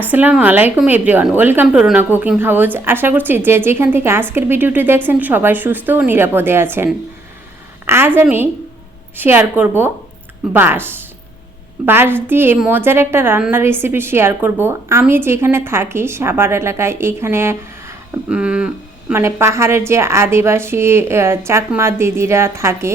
আসসালামু আলাইকুম everyone, welcome to Runa cooking house আশা করছি যে যেখান থেকে আজকের ভিডিওটি দেখছেন সবাই সুস্থ ও নিরাপদে আছেন। আজ আমি শেয়ার করব বাঁশ। বাঁশ দিয়ে মজার একটা রান্নার রেসিপি শেয়ার করব। আমি যেখানে থাকি, সাভার এলাকায়, এখানে মানে পাহাড়ের যে আদিবাসী চাকমা দিদিরা থাকে,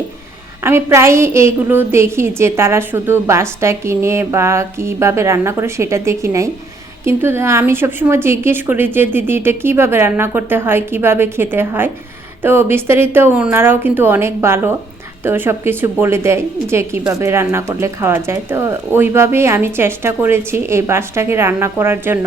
আমি প্রায়ই এইগুলো দেখি যে তারা শুধু বাঁশটা কিনে বা কীভাবে রান্না করে সেটা দেখি নাই। কিন্তু আমি সবসময় জিজ্ঞেস করি যে, দিদি, এটা কীভাবে রান্না করতে হয়? কীভাবে খেতে হয়? তো বিস্তারিত ওনারাও কিন্তু অনেক ভালো। তো সব কিছু বলে দেয় যে, কীভাবে রান্না করলে খাওয়া যায়? তো ওইভাবেই আমি চেষ্টা করেছি এই বাঁশটাকে রান্না করার জন্য।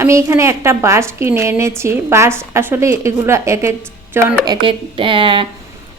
আমি এখানে একটা বাঁশ কিনে এনেছি। বাঁশ আসলে এগুলো এক একজন এক এক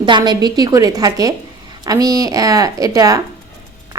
দামে বিক্রি করে থাকে। আমি এটা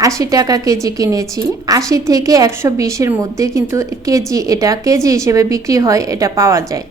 আশি টাকা কেজি কিনেছি। আশি থেকে একশো বিশের মধ্যে কিন্তু কেজি এটা, কেজি হিসেবে বিক্রি হয়, এটা পাওয়া যায়।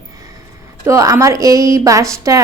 তো আমার এই বাসটা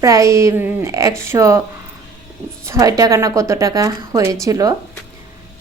প্রায় একশো ছয় টাকা না কত টাকা হয়েছিল।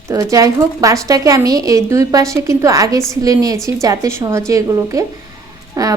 তো যাই হোক, বাসটাকে আমি এই দুই পাশে কিন্তু আগে ছিলে নিয়েছি, যাতে সহজে এগুলোকে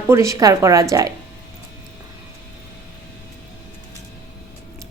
পরিষ্কার করা যায়।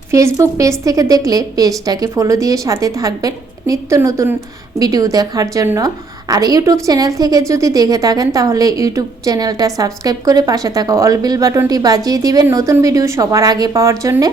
ফেসবুক পেজ থেকে দেখলে পেজটাকে ফলো দিয়ে সাথে থাকবেন। নিত্য নতুন ভিডিও দেখার জন্য। আর ইউটিউব চ্যানেল থেকে যদি দেখে থাকেন, তাহলে ইউটিউব চ্যানেলটা সাবস্ক্রাইব করে পাশে থাকা অল বিল বাটনটি বাজিয়ে দিবেন নতুন ভিডিও সবার আগে পাওয়ার জন্যে।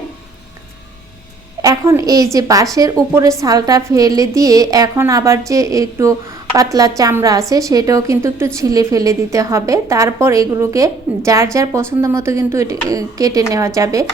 এখন এই যে বাঁশের উপরে ছালটা ফেলে দিয়ে এখন আবার যে একটু পাতলা চামড়া আছে, সেটাও কিন্তু একটু ছিলে ফেলে দিতে হবে। তারপর এগুলোকে যার যার পছন্দ মতো কিন্তু এটি- কেটে নেওয়া যাবে।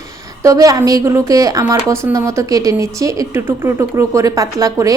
তবে আমি এগুলোকে আমার পছন্দ মতো কেটে নিচ্ছি। একটু টুকরো টুকরো করে পাতলা করে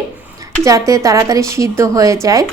যাতে তাড়াতাড়ি সিদ্ধ হয়ে যায়।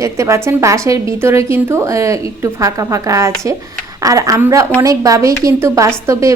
দেখতে পাচ্ছেন বাঁশের ভিতরে কিন্তু একটু ফাঁকা ফাঁকা আছে। আর আমরা অনেকভাবেই কিন্তু বাস্তবে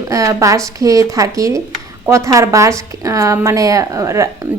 বাঁশ খেয়ে থাকি। কথার বাস মানে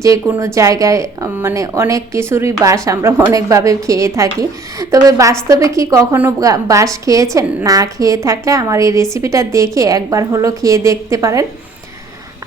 যে কোনো জায়গায় মানে অনেক কিছুরই বাস আমরা অনেকভাবে খেয়ে থাকি। তবে বাস্তবে কি কখনো বাস খেয়েছেন? না খেয়ে থাকলে আমার এই রেসিপিটা দেখে একবার হলো খেয়ে দেখতে পারেন।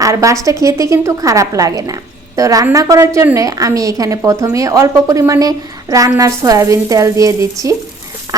আর বাসটা খেতে কিন্তু খারাপ লাগে না। তো রান্না করার জন্যে আমি এখানে প্রথমে অল্প পরিমাণে রান্নার সয়াবিন তেল দিয়ে দিচ্ছি।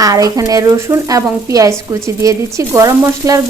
আর এখানে রসুন এবং পেঁয়াজ কুচি দিয়ে দিচ্ছি। গরম মশলার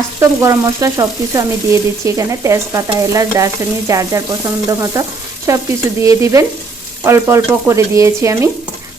আস্ত গরম মশলা সব কিছু আমি দিয়ে দিচ্ছি এখানে। তেজপাতা, এলাচ, দারচিনি, যার যার পছন্দ মতো সব কিছু দিয়ে দিবেন। অল্প অল্প করে দিয়েছি আমি।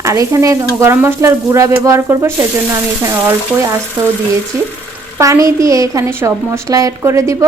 আর এখানে গরম মশলার গুঁড়া ব্যবহার করব, সেজন্য আমি এখানে অল্পই আস্তও দিয়েছি। পানি দিয়ে এখানে সব মশলা অ্যাড করে দিব।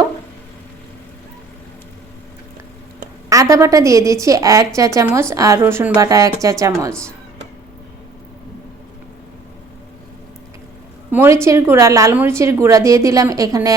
আদা বাটা দিয়ে দিচ্ছি এক চা চামচ আর রসুন বাটা এক চা চামচ মরিচের গুঁড়া, লাল মরিচের গুঁড়া দিয়ে দিলাম। এখানে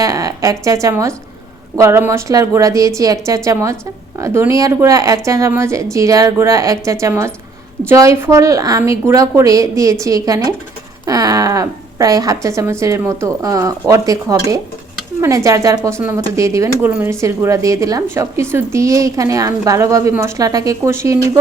এক চা চামচ গরম মশলার গুঁড়া দিয়েছি, এক চা চামচ। ধনিয়ার গুঁড়া, এক চা চামচ। জিরার গুঁড়া, এক চা চামচ। জয়ফল আমি গুঁড়া করে দিয়েছি এখানে। প্রায় হাফ চা চামচের মতো অর্ধেক হবে। মানে যার যার পছন্দ মতো দিয়ে দিবেন। গোলমরিচের গুঁড়া দিয়ে দিলাম। সব কিছু দিয়ে এখানে আমি ভালোভাবে মশলাটাকে কষিয়ে নিব।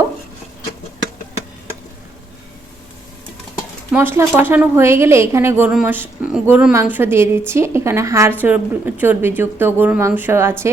মশলা কষানো হয়ে গেলে এখানে গরুর মশ, গরুর মাংস দিয়ে দিচ্ছি। এখানে হাড় চর্বি, চর্বিযুক্ত গরুর মাংস আছে।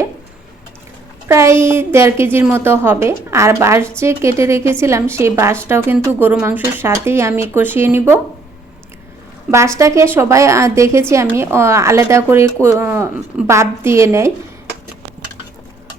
প্রায় দেড় কেজির মতো হবে। আর বাঁশ যে কেটে রেখেছিলাম, সেই বাঁশটাও কিন্তু গরু মাংসের সাথেই আমি কষিয়ে নিব। বাঁশটাকে সবাই দেখেছি আমি আলাদা করে বাপ দিয়ে নেয়।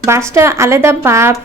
বাঁশটা আলাদা বাপ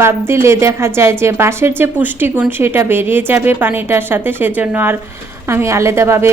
বাপ দিলে দেখা যায় যে বাঁশের যে পুষ্টিগুণ সেটা বেরিয়ে যাবে পানিটার সাথে। সেজন্য আর আমি আলাদাভাবে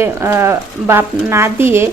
বাপ না দিয়ে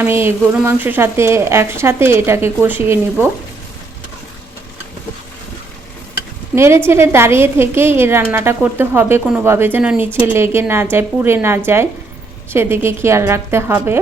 আমি গরু মাংসের সাথে একসাথে এটাকে কষিয়ে নিব। নেড়ে ছেড়ে দাঁড়িয়ে থেকেই এই রান্নাটা করতে হবে। কোনোভাবে যেন নিচে লেগে না যায়, পুড়ে না যায়, সেদিকে খেয়াল রাখতে হবে।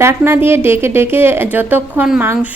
ঢাকনা দিয়ে ডেকে ডেকে যতক্ষণ মাংস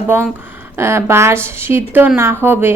এবং বাঁশ সিদ্ধ না হবে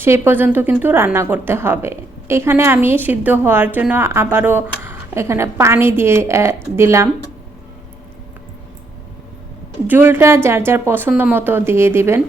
সেই পর্যন্ত কিন্তু রান্না করতে হবে। এখানে আমি সিদ্ধ হওয়ার জন্য আবারও এখানে পানি দিয়ে দিলাম। জুলটা যার যার পছন্দ মতো দিয়ে দিবেন।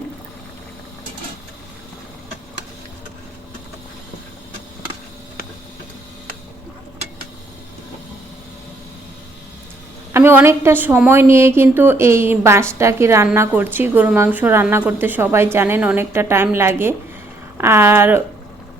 আমি অনেকটা সময় নিয়ে কিন্তু এই বাঁশটাকে রান্না করছি। গরু মাংস রান্না করতে সবাই জানেন অনেকটা টাইম লাগে। আর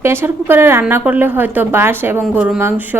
প্রেশার কুকারে রান্না করলে হয়তো বাঁশ এবং গরু মাংস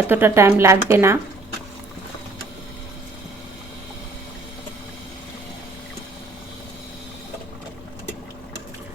এতটা টাইম লাগবে না।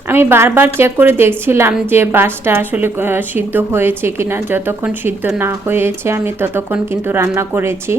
আমি বারবার চেক করে দেখছিলাম যে বাসটা আসলে সিদ্ধ হয়েছে কিনা। যতক্ষণ সিদ্ধ না হয়েছে, আমি ততক্ষণ কিন্তু রান্না করেছি।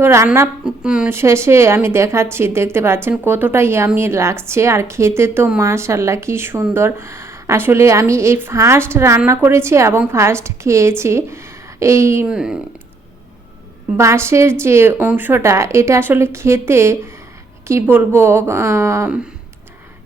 তো রান্না শেষে আমি দেখাচ্ছি, দেখতে পাচ্ছেন কতটা ইয়ামি লাগছে। আর খেতে তো মাশাল্লাহ কি সুন্দর। আসলে আমি এই ফার্স্ট রান্না করেছি এবং ফার্স্ট খেয়েছি। এই বাঁশের যে অংশটা, এটা আসলে খেতে, কি বলব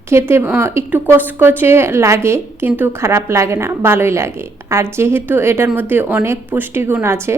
খেতে একটু কচকচে লাগে, কিন্তু খারাপ লাগে না, ভালোই লাগে। আর যেহেতু এটার মধ্যে অনেক পুষ্টিগুণ আছে,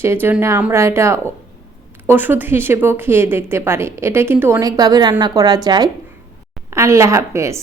সেজন্য আমরা এটা ওষুধ হিসেবেও খেয়ে দেখতে পারে। এটা কিন্তু অনেকভাবে রান্না করা যায়। আল্লাহ হাফেজ।